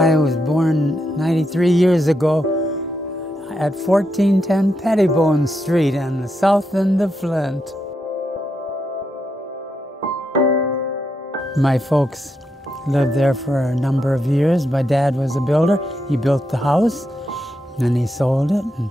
I was born 93 years ago at 1410 Pettibone Street on the south end of Flint. My folks lived there for a number of years. My dad was a builder. He built the house and he sold it. And,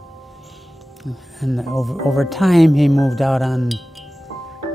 and over, over time, he moved out on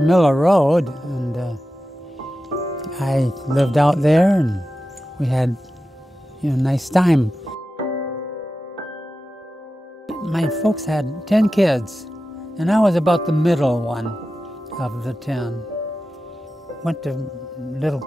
Miller Road, and uh, I lived out there, and we had you know, nice time. My folks had 10 kids, and I was about the middle one of the 10. Went to little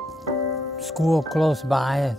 school close by,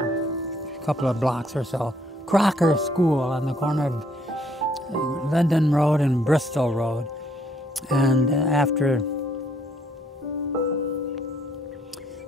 a couple of blocks or so. Crocker School on the corner of uh, London Road and Bristol Road. And uh, after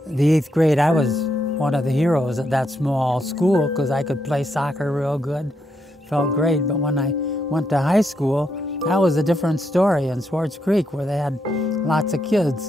the eighth grade, I was one of the heroes at that small school because I could play soccer real good. Felt great. But when I went to high school, that was a different story in Swartz Creek where they had lots of kids.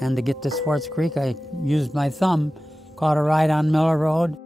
And to get to Swartz Creek, I used my thumb, caught a ride on Miller Road.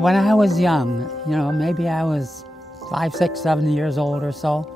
When I was young, you know, maybe I was five, six, seven years old or so,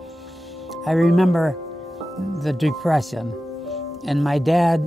I remember the Depression. And my dad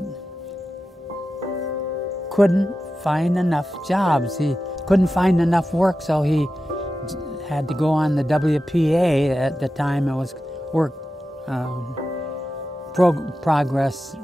couldn't find enough jobs. He couldn't find enough work, so he had to go on the WPA at the time. It was work um, progress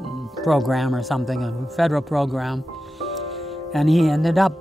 program or something, a federal program. And he ended up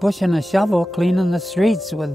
pushing a shovel, cleaning the streets with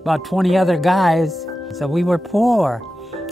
about 20 other guys. So we were poor.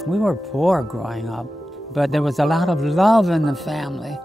We were poor growing up, but there was a lot of love in the family.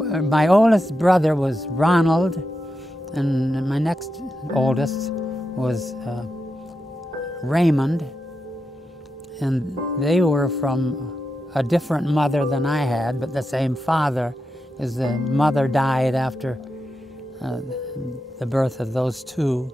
My oldest brother was Ronald, and my next oldest was uh, Raymond, and they were from a different mother than I had, but the same father, because the mother died after uh, the birth of those two.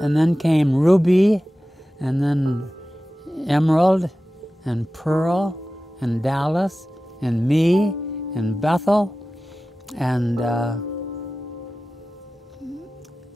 And then came Ruby, and then Emerald, and Pearl, and Dallas, and me, and Bethel, and uh,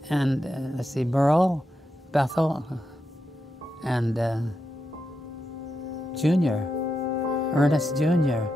and uh, let's see, Burl, Bethel, and uh, Junior, Ernest Junior.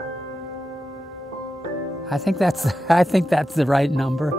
I think that's I think that's the right number.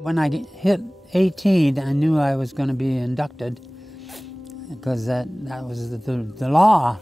When I hit 18, I knew I was going to be inducted because that, that was the, the, the law.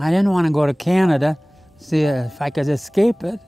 I didn't want to go to Canada, see if I could escape it.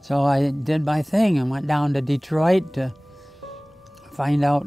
So I did my thing and went down to Detroit to find out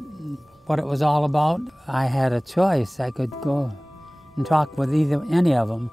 what it was all about. I had a choice. I could go and talk with either any of them.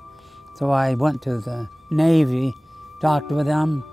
So I went to the Navy, talked with them.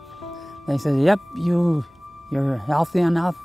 They said, "Yep, you you're healthy enough,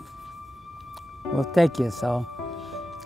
we'll take you. So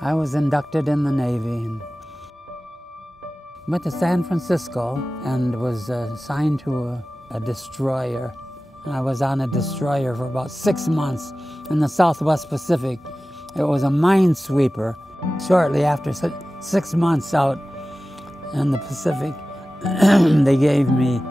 I was inducted in the Navy went to San Francisco and was uh, assigned to a, a destroyer. And I was on a destroyer for about six months in the Southwest Pacific. It was a minesweeper. Shortly after six months out in the Pacific, they gave me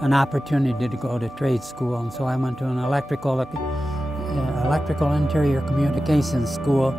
an opportunity to go to trade school, and so I went to an electrical uh, electrical interior communications school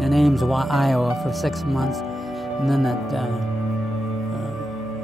in Ames, Iowa, for six months, and then at uh, uh,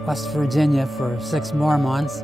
West Virginia for six more months,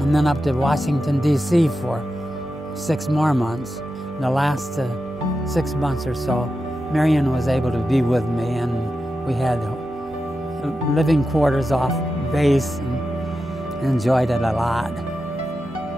and then up to Washington D.C. for six more months. In the last uh, six months or so, Marion was able to be with me, and we had living quarters off base. And, enjoyed it a lot.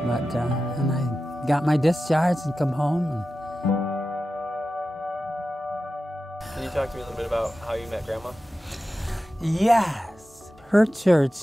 But, uh, and I got my discharge and come home. And... Can you talk to me a little bit about how you met Grandma? Yes. Her church,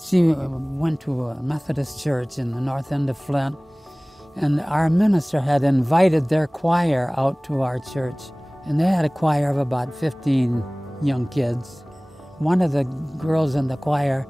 she uh, went to a Methodist church in the north end of Flint, and our minister had invited their choir out to our church. And they had a choir of about 15 young kids. One of the girls in the choir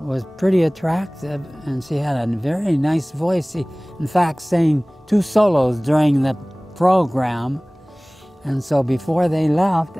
was pretty attractive and she had a very nice voice. She, in fact, sang two solos during the program. And so before they left,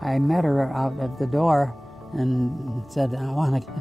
I met her out at the door and said, I want to,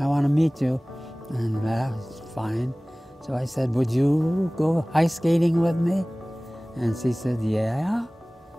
I want to meet you. And that was fine. So I said, would you go ice skating with me? And she said, yeah.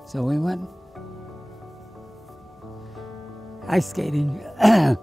So we went ice skating.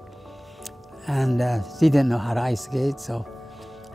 and uh, she didn't know how to ice skate, so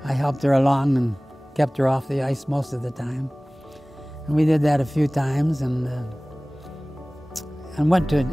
I helped her along and kept her off the ice most of the time. And we did that a few times and, uh, and went to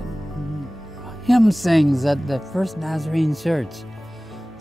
hymn sings at the First Nazarene Church.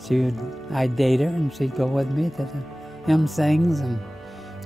She would, I'd date her and she'd go with me to the hymn sings and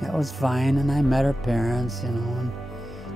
that was fine. And I met her parents, you know, and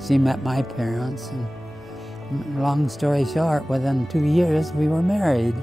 she met my parents. And long story short, within two years we were married.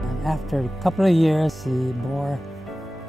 And after a couple of years, she bore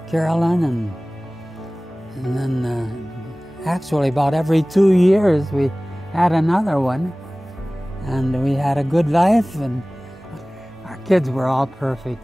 Carolyn and and then uh, actually about every two years we had another one and we had a good life and our kids were all perfect.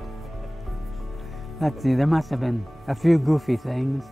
Let's see, there must have been a few goofy things.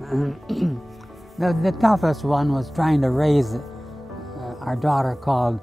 the, the toughest one was trying to raise uh, our daughter called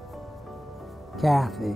Kathy.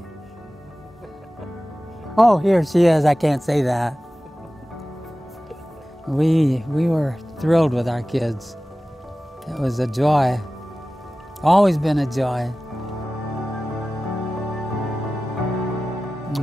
Oh, here she is, I can't say that. We, we were thrilled with our kids. It was a joy, always been a joy.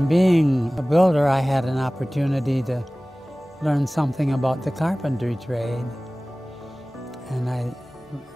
Being a builder, I had an opportunity to learn something about the carpentry trade, and I,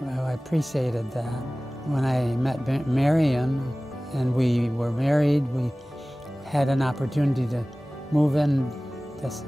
I appreciated that. When I met Marion and we were married, we had an opportunity to move in this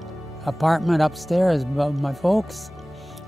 apartment upstairs above my folks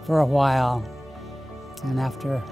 for a while. And after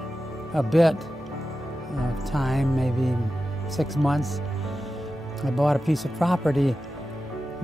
a bit of time, maybe six months, I bought a piece of property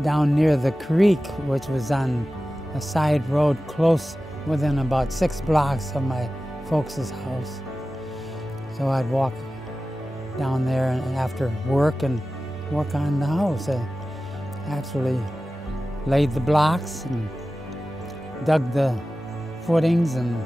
down near the creek, which was on a side road close within about six blocks of my folks' house. So I'd walk down there after work and work on the house. I actually laid the blocks and dug the footings and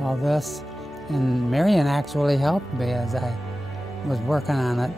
all this. And Marion actually helped me as I was working on it.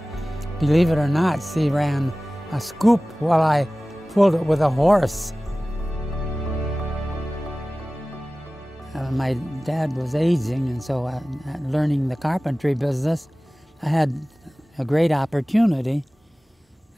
Believe it or not, she ran a scoop while I pulled it with a horse. Uh, my dad was aging, and so learning the carpentry business, I had a great opportunity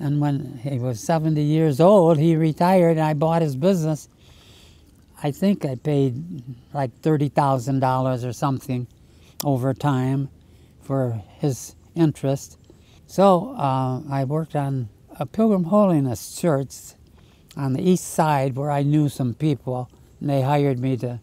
and when he was 70 years old, he retired and I bought his business. I think I paid like $30,000 or something over time for his interest. So uh, I worked on a Pilgrim Holiness church on the east side where I knew some people. And they hired me to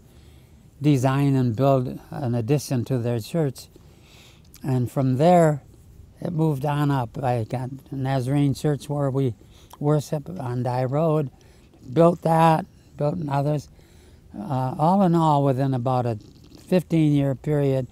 design and build an addition to their church. And from there, it moved on up. I got a Nazarene Church where we worship on Dye Road, built that, built others. Uh, all in all, within about a 15 year period,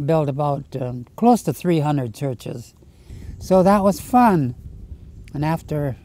built about um, close to 300 churches. So that was fun. And after,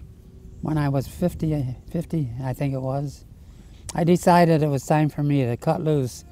when I was 50, 50, I think it was, I decided it was time for me to cut loose.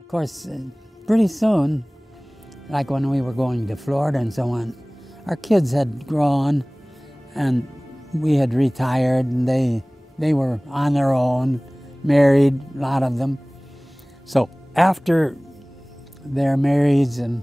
Of course, uh, pretty soon, like when we were going to Florida and so on, our kids had grown and we had retired and they, they were on their own, married, a lot of them. So after their marriages and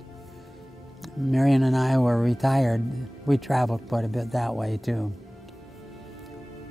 Marion and I were retired, we traveled quite a bit that way too.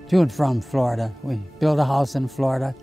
To and from Florida. We built a house in Florida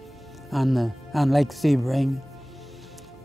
on, the, on Lake Sebring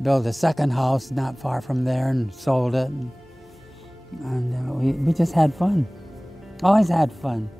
built a second house not far from there and sold it. And, and uh, we, we just had fun. Always had fun.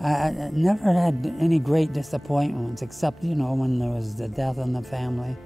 I, I, never had any great disappointments except, you know, when there was the death in the family.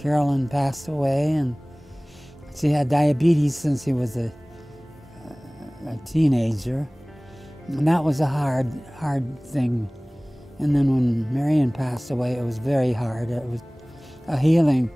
Carolyn passed away and she had diabetes since she was a, a teenager. And that was a hard, hard thing. And then when Marion passed away, it was very hard. It was a healing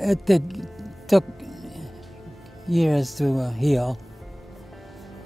It, it took years to uh, heal.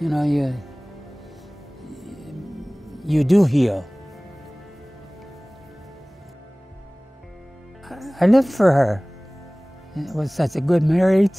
You know, you you do heal. I lived for her. It was such a good marriage.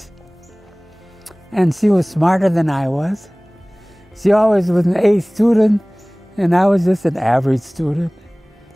And she was smarter than I was. She always was an A student, and I was just an average student.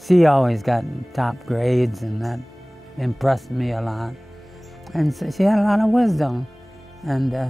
She always got top grades, and that impressed me a lot. And so she had a lot of wisdom, and uh,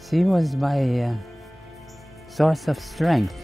she was my uh, source of strength.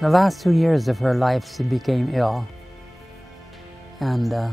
The last two years of her life, she became ill, and uh,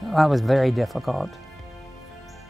that was very difficult.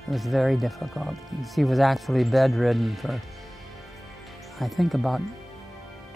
It was very difficult. She was actually bedridden for, I think, about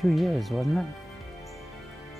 two years, wasn't it?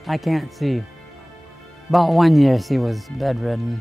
I can't see. About one year she was bedridden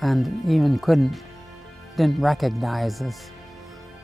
and even couldn't, didn't recognize us.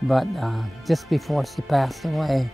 But uh, just before she passed away,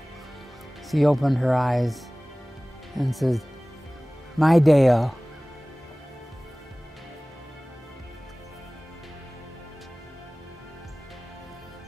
she opened her eyes and says, My Dale.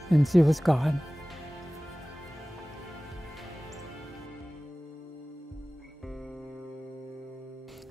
And she was gone.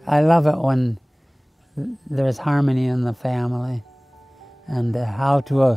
I love it when there's harmony in the family and how to uh,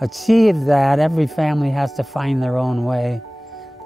achieve that. Every family has to find their own way.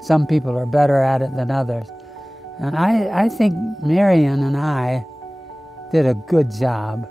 Some people are better at it than others. And I, I think Marion and I did a good job.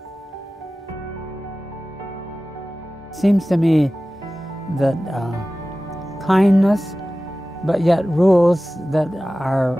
Seems to me that uh, kindness, but yet rules that are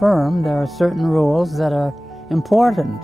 firm. There are certain rules that are important.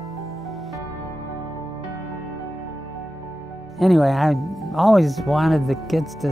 Anyway, I always wanted the kids to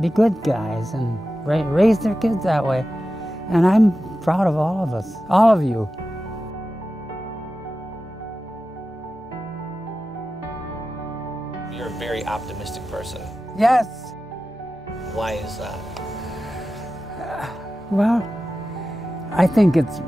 be good guys and raise their kids that way. And I'm proud of all of us, all of you. You're a very optimistic person. Yes. Why is that? Well, I think it's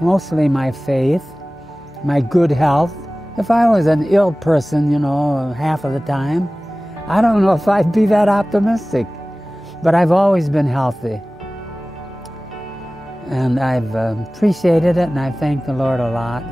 mostly my faith, my good health. If I was an ill person, you know, half of the time, I don't know if I'd be that optimistic. But I've always been healthy. And I've uh, appreciated it and I thank the Lord a lot.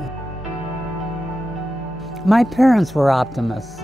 My parents were optimists.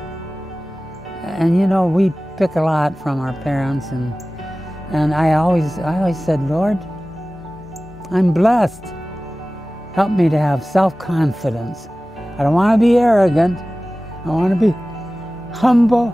And you know, we pick a lot from our parents and and I always I always said, Lord, I'm blessed. Help me to have self-confidence. I don't want to be arrogant. I want to be humble,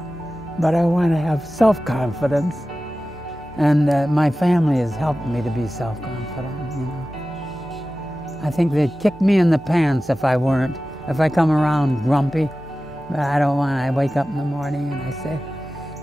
but I want to have self-confidence. And uh, my family has helped me to be self-confident, you know. I think they'd kick me in the pants if I weren't, if I come around grumpy. But I don't want, I wake up in the morning and I say,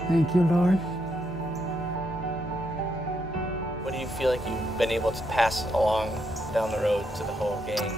thank you, Lord. What do you feel like you've been able to pass along down the road to the whole gang?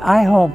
I hope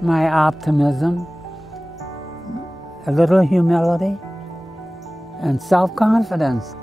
my optimism, a little humility, and self-confidence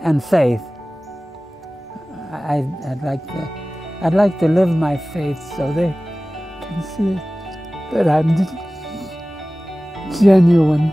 and faith. I, would like to, I'd like to live my faith so they can see that I'm genuine.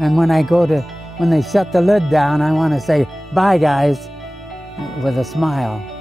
And when I go to, when they shut the lid down, I want to say, bye guys, with a smile.